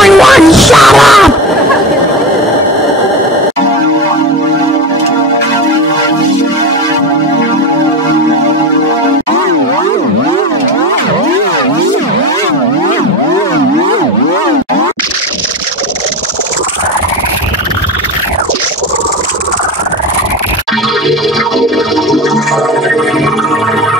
Everyone shut up!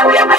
Eine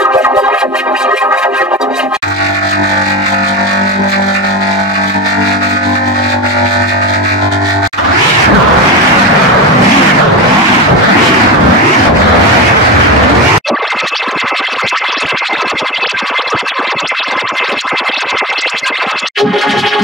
Fasschen.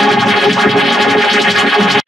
What color will you make?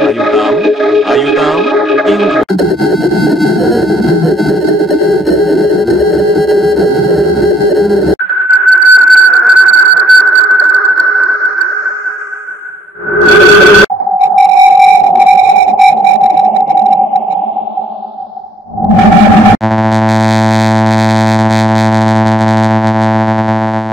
Are you down? Are you down? In